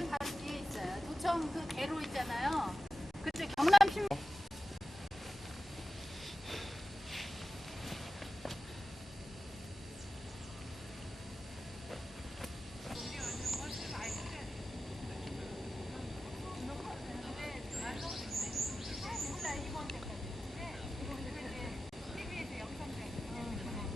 약간 다른 게 있어요. 도청 그 대로 있잖아요. 그때 경남 신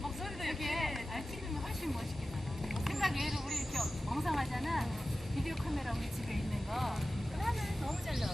목소리도 이렇게 아, 찍으면 훨씬 멋있 외로 우리 이렇게 멍상하잖아. 비디오 카메라 우리 집에 있는 거. 그거 하면 너무 잘 나와.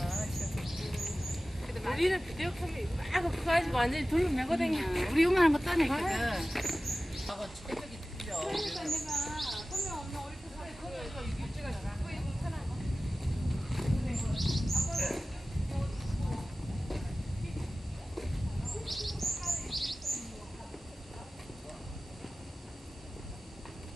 우리는 비디오 카메라 막 갖고 가지고 완전히 돌로 메고 다녀. 음, 우리 요만한 거 떠냈거든.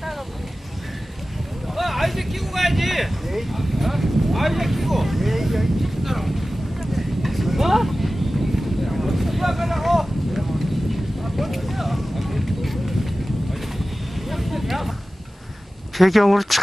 어, 아이들 끼고 가야지. 어? 아이들 끼고. 어? 누가 가라고? 배경으로 촥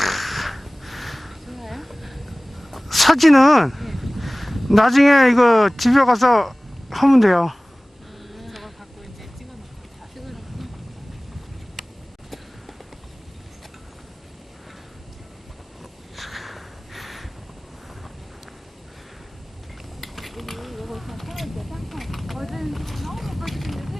사진은 나중에 이거 집에 가서 하면 돼요. 저걸 갖고 이제 찍어놓고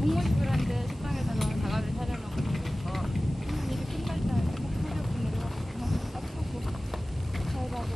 동물들한테 식당에서는 다가를 차려놓고 일이 끝날 때 사료분으로 그냥 닦고 살바고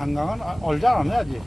한강은 아- 안 해야지.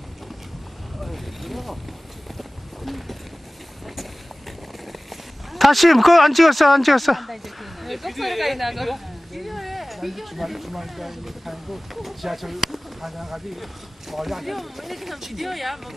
다시 그거 안 찍었어 안 찍었어.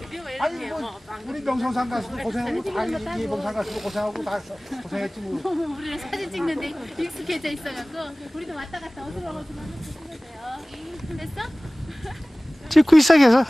뭐뭐뭐 우리 명성산 가서도 고생하고 다 이봉산 가서도 고생하고 다 고생했지 뭐. 우리는 사진 찍는데 익숙해져 있어갖고 우리도 왔다 갔다 어슬렁어슬렁 하면서 찍어줘요. 됐어? 찍고 있어 계속.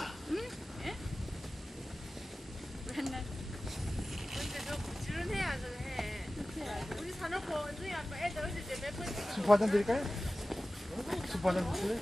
수프 한잔 드릴까요? 수프 한잔 드실래요?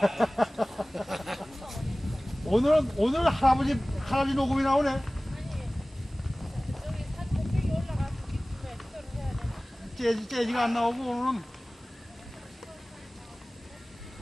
오늘은 오늘 할아버지 할아버지 녹음이 나오네. 재즈 재즈가 안 나오고 오늘은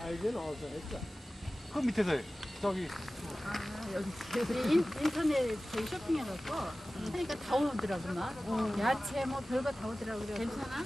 아이디는 어디서 했어? 그 밑에서 저기 우리 인, 인터넷 저희 쇼핑해갖고 하니까 다 오더라고 막. 야채 뭐 별거 다 오더라고 그래 괜찮아?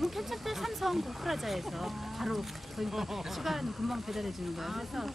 응 괜찮대 삼성 그 프라자에서 바로 거의 시간 금방 배달해 주는 거야. 그래서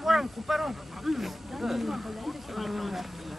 뭐라면 곧바로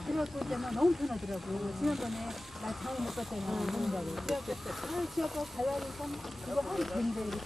그래갖고 이제 막 너무 편하더라고. 지난번에 나 장을 못 갔더니 먹는다고. 그래갖고 아 지아빠 가야니까 그거 하루 된대 이렇게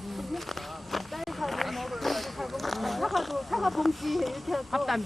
쌀 사고 뭐 고기 사고 봉지 이렇게 해갖고 밥도 안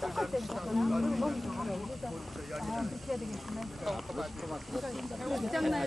똑같다니까 너무 좋더라고. 그래서 아 그렇게 해야 되겠구나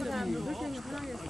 사람들 편하겠어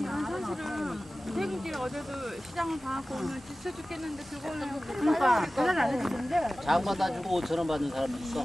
난 사실은 퇴근길에 어제도 시장을 봐갖고 오늘 지쳐 죽겠는데 그거는 그러니까 안 해주는데 장 받아주고 5천 원 받는 사람도 있어.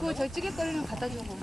그거 저 찌개거리는 갖다 주고.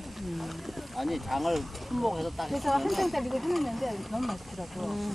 아니 장을 품목해서 딱. 그래서 한 장짜리 이거 해놨는데 너무 맛있더라고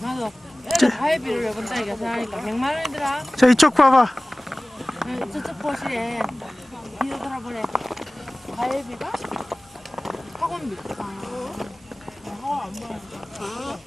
나도 애들 가해비를 이번 달에 계산하니까 100만 원이더라 자 이쪽 봐봐. 응, 저쪽 거실에 뒤로 돌아보래 가해비가? 학원비 학원 안 먹었어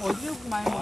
어디로 많이 먹어?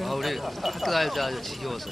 아, 우리 학교 다닐 때 아주 지겨워서.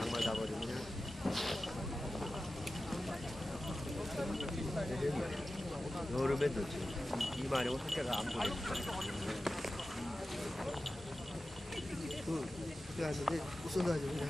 정말 나버리면. 여름엔 좋지. 이만이고 학교가 안 보니까. 그렇게 하는데 웃어가지고 그냥.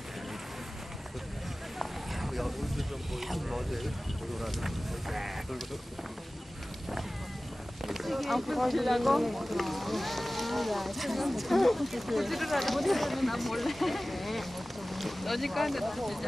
야 우리도 좀뭐 넣어줘요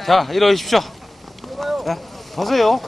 자 일어나십시오. 자 보세요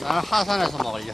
나는 하산에서 먹을려.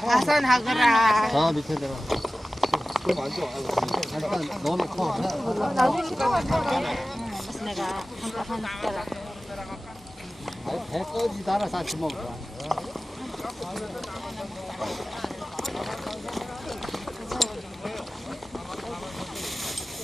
하산하거라. 저 밑에 내가. 잠깐 넣어놓고. 아니, 배까지 달아서 같이 먹어.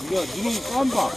이거 눈이 깜봐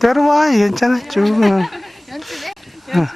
내려와 괜찮아 쭉 응. 응.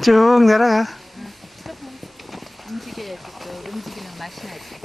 쭉 내려가 움직여야지 또 움직이는 맛이 나지.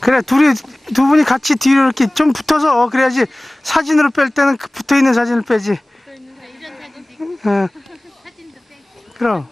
그래 둘이 두 분이 같이 뒤로 이렇게 좀 붙어서 그래야지 사진으로 뺄 때는 그 붙어 있는 사진을 빼지. 어. 그럼.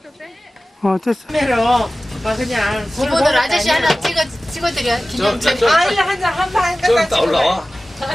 어 됐어. 기본으로 아저씨 하나 찍어 찍어드려 기념처럼. 좀 이따 올라와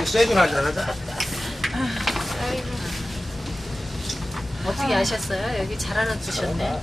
세준 한잔 하자 어떻게 아셨어요? 여기 잘 알아주셨네.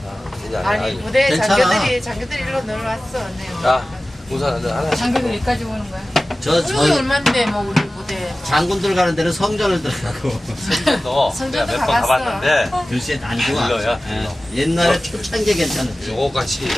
아니 무대에 괜찮아. 장교들이 장교들이 일로 놀러 왔어. 네. 자 우선 하나 장교들 여기까지 오는 거야. 저, 저 얼마인데 뭐 우리 무대. 장군들 가는 데는 성전을 들어가고. 너 성전도 내가 몇번 가봤어. 가봤는데 글쎄, 난 좋아. 일러야? 예. 옛날에 초창기 괜찮은데. 요거 같이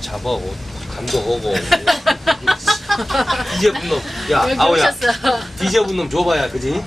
잡아오고 감독하고 뒤져본 놈야 여기 아우야 오셨어. 뒤져본 놈 줘봐야 그지?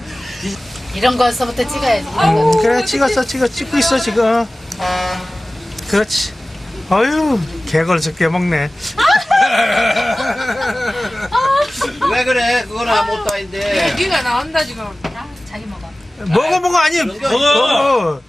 이런 거서부터 찍어야지. 이런 거. 그래 찍었어 찍어 찍고 있어 지금. 그렇지. 어유 개걸 스게 먹네. 왜 그래? 그건 아무것도 아닌데. 얘기가 나온다 지금. 자기 먹어. 먹어 먹어 아니 먹어. 먹어.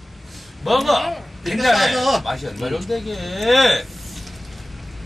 먹어 괜찮아 싸서. 맛이 얼마나 좋대게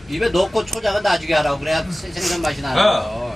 입에 넣고 초장은 나중에 하라고 그래야 생- 생선 맛이 나는 거.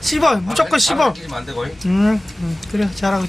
씹어 무조건 씹어. 끼면 안 되고 음, 음 그래 잘하고.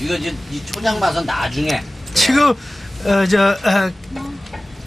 이거 이제 이 초장 맛은 나중에. 지금 어저 어,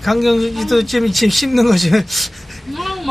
강경수도 지금 지금 씹는 거지.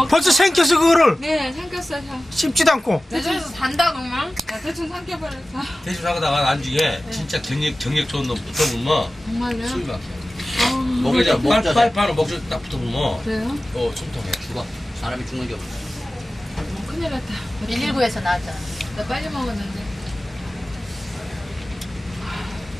벌써 생겨서 그거를 네, 삼켰어요. 씹지도 않고. 대충 산다 그러면? 나 대충 삼켜버렸어. 대충 하다가 나중에 진짜 경력 경력 좋은 놈 붙어보면 정말요? 술이 막혀 먹자, 먹자. 빨리 빨리 먹자 딱 붙어보면 그래요? 어 숨통해 죽어. 사람이 죽는 게 없어. 큰일 났다. 119에서 나왔잖아. 나 빨리 먹었는데.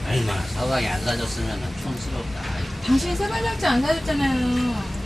얼마나 사강이 안 사줬으면 촌스럽다. 아이, 당신이 세발낙지 안 사줬잖아요.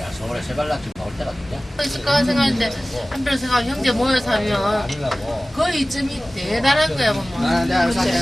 야, 서울에 세발낙지 먹을 때가 누냐? 있을까 생각했는데 한편 생각 형제 모여서 하면 아니라고. 그 이점이 대단한 거야 보면 아, 내가 알아서 할게.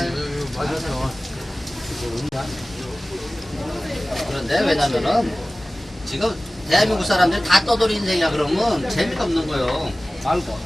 알았어. 그런데 왜냐면은 지금 대한민국 사람들이 다 떠돌이 인생이야 그러면 재미가 없는 거예요. 말고.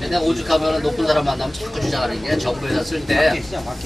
내가 오죽하면 높은 사람 만나면 자꾸 주장하는 게 정부에서 쓸때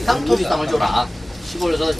향토지 땅을 줘라. 시골에서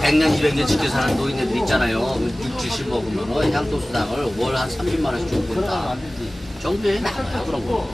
100년, 200년 지켜 사는 노인네들 있잖아요. 6, 70 먹으면은 향토수 땅을 월 한 30만 원씩 주고 있다. 정부에 나와요 그런 거.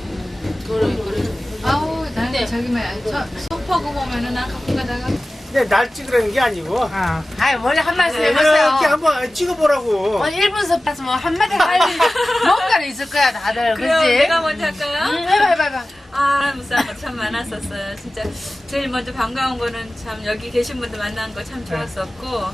아우, 나는 저기 뭐야. 저 소포구 보면은 나 가끔 가다가 근데 날 찍으라는 게 아니고. 아, 아이 원래 한 말씀 이렇게 해보세요 한번 찍어보라고. 어, 1분 섭해서 뭐 한마디 할 뭔가는 있을 거야 다들 그럼 그치? 내가 먼저 할까요? 응, 해봐 해봐 해봐 아, 무사한 거 참 많았었어요. 진짜 제일 먼저 반가운 거는 참 여기 계신 분들 만난 거 참 좋았었고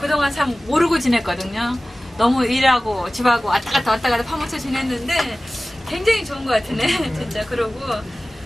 그동안 참 모르고 지냈거든요. 너무 일하고 집하고 왔다 갔다 왔다 갔다 파묻혀 지냈는데 굉장히 좋은 것 같으네. 진짜 그러고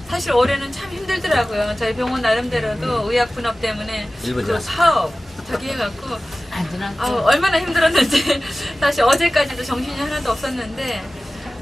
사실 올해는 참 힘들더라고요. 저희 병원 나름대로도 의약 분업 때문에 일본 그. 사업 저기 해갖고 안전한 아우, 얼마나 힘들었는지 사실 어제까지도 정신이 하나도 없었는데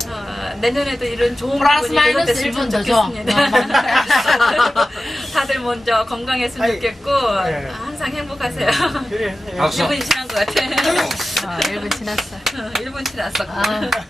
어, 내년에도 이런 좋은 플러스 부분이 마이너스 계속됐으면 1분 더 줘. 좋겠습니다. 다들 먼저 건강했으면 아이, 좋겠고 예. 항상 행복하세요. 그래. 박수 1분 지난 것 같아. 어, 1분 지났어. 어, 1분 지났어.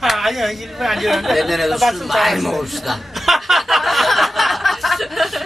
아, 아니야 일분 아니었는데. 내년에도 술 많이 먹읍시다.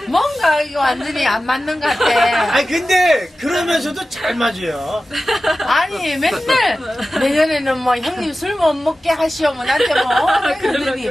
뭔가 이거 완전히 안 맞는 것 같아. 아니 근데 그러면서 집에서도 잘 맞아요. 아니 맨날 내년에는 뭐 형님 술 못 먹게 하시오 뭐 나한테 뭐. 그러더니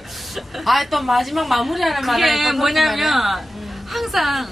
아 또 마지막 마무리하는 말에 그게 뭐냐면 항상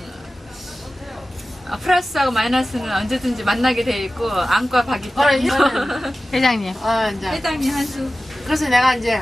아, 플러스하고 마이너스는 언제든지 만나게 돼 있고 안과 박이 어, 이거는 회장님. 어 이제. 회장님 한수. 그래서 내가 이제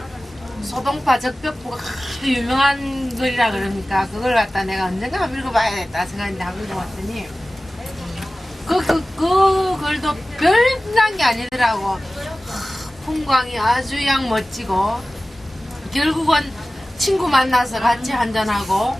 소동파 적벽부가 유명한 글이라 그러니까 그걸 갖다 내가 언젠가 한번 읽어봐야겠다 생각했는데 한번 읽어봤더니 그, 그, 그 글도 별난 게 아니더라고 하, 풍광이 아주 양 멋지고 결국은 친구 만나서 같이 한잔하고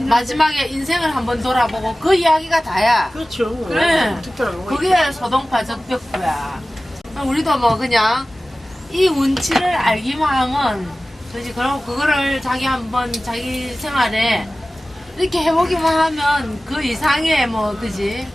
마지막에 인생을 한번 돌아보고 그 이야기가 다야 그렇죠. 그래. 특별하고. 그게 소동파 적벽부야. 우리도 뭐 그냥 이 운치를 알기만 하면 그지 그럼 그거를 자기 한번 자기 생활에 이렇게 해보기만 하면 그 이상의 뭐 그지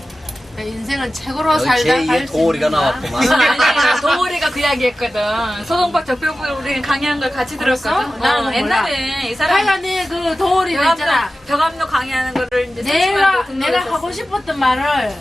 인생은 최고로 여기 살다 제2의 갈수 도리가 있는 거야. 나왔구만. 아니 도우리가 그 이야기 했거든 소동박 적벽부를 우리 강의한 걸 같이 들었거든 그랬어? 나는 어, 몰라. 옛날에 이 사람 하여간에 그 도리가 있잖아. 벽암로, 벽암로 강의하는 거를 이제 내가 내가. 하고 싶었던 말을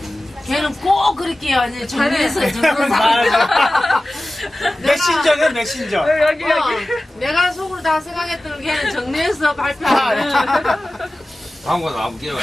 걔는 꼭 그렇게 완전 준비해서 준비해서 맞아. 메신저네 메신저. 여기 어, 내가 속으로 다 생각했던 걸 걔는 정리해서 발표하는 아무거나 아무 게요.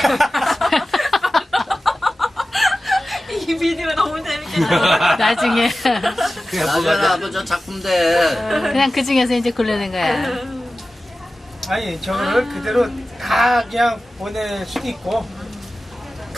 이 비디오 너무 재밌겠다 나중에. 나중에 뭐저 작품대 그냥 그 중에서 이제 고르는 거야. 아니 저거를 그대로 다 그냥 보낼 수도 있고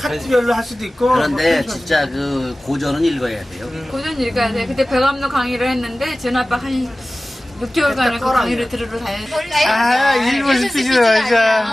카트별로 할 수도 있고. 그런데 뭐 진짜 그 고전은 읽어야 돼요. 고전 읽어야 돼 그때 벽암로 강의를 했는데 전 아빠 한 6개월간을 그 강의를 들으러 다녔어 아 일본 스피치도 진짜.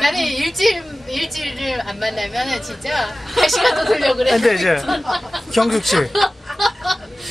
나는 일주일 일주일을 안 만나면 진짜 가시가 돋으려 그래. 근데 이제. 경숙 씨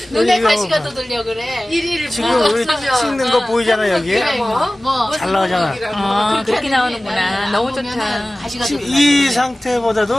눈에 가시가 돋으려 그래. 일일을 지금 우리 찍는 거 보이잖아 여기 그래 뭐. 뭐. 잘 나오잖아 아 그렇게 나오는구나 너무 좋다 가시가 지금. 이 상태보다도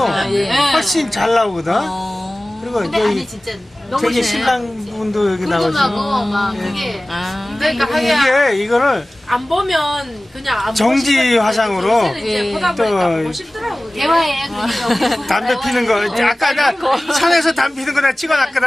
훨씬 잘 나오거든 어. 그리고 근데 여기 아니 진짜 너무 되게 좋네. 신랑분도 여기 나오시고 궁금하고 막 그게 아. 그러니까 하야 이게 이거를 안 보면 그냥 안 정지 화상으로 요새는 이제 예. 보다 또 보니까 보고 싶더라고 그게. 대화해. 그러니까 우리 담배 피는 거 아까 나 산에서 담배 피는 거 나 찍어놨거든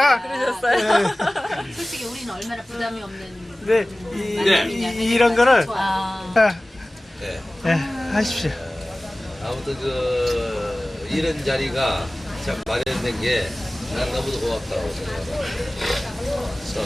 솔직히 우리는 얼마나 부담이 없는. 근데 이, 이, 런 거를 아. 아, 네. 네, 하십시오 아무튼 그 이런 자리가 참 마련된 게 난 너무도 고맙다고 생각합니다. 그래서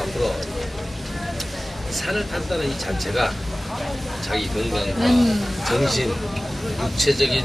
앞으로 산을 탄다는 이 자체가 자기 건강과 정신, 육체적인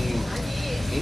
응?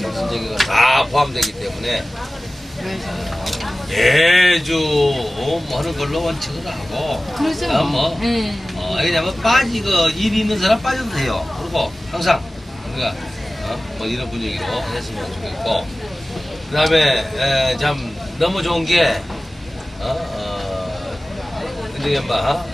정신적인 거다 포함되기 때문에 매주 뭐 하는 걸로 원칙을 하고 그렇죠. 아, 뭐 네. 어, 왜냐면 빠지고 일이 있는 사람 빠져도 돼요. 그리고 항상 우리가 어, 뭐 이런 분위기로 했으면 좋겠고 그 다음에 참 너무 좋은 게 어, 어, 근데 막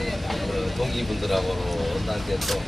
그 동기분들하고 나한테 또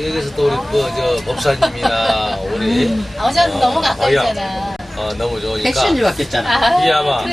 여기서 또 우리 뭐저 법사님이나 우리 어제는 너무 어야. 가까이잖아. 어, 너무 좋으니까 패션이 왔겠잖아. 이 아마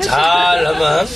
잘 하면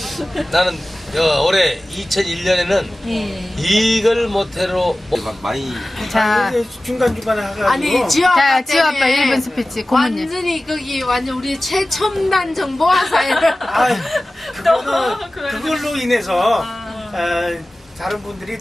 나는 어, 올해 2001년에는 예. 이걸 모태로 많이 자, 이제 중간 중간에 해가지고 아니 지호 자, 아빠 지호 아빠 때문에 1분 스피치 고문님. 완전히 거기 완전 우리 최첨단 정보 화 사회를 아, 그거는 그걸로 인해서 어, 다른 분들이